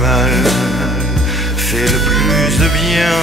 mal fait le plus de bien.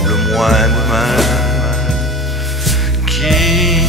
Ou le moins de mal Qui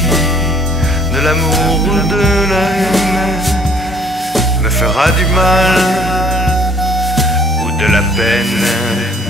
de l'amour ou de la haine me fera du mal ou de la peine.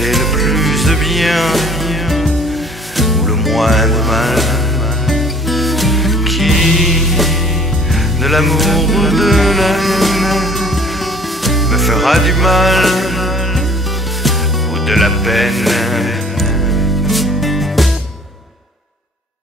Fait le plus de bien ou le moins de mal Qui de l'amour ou de la me fera du mal ou de la peine.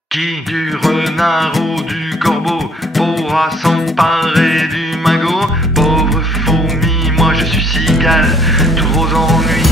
Qui du renard ou du corbeau pourra s'emparer du magot? Pauvre fourmi, moi je suis cigale, tous vos ennuis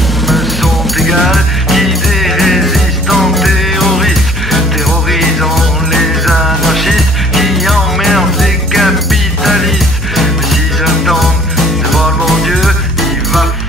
mon Dieu, il va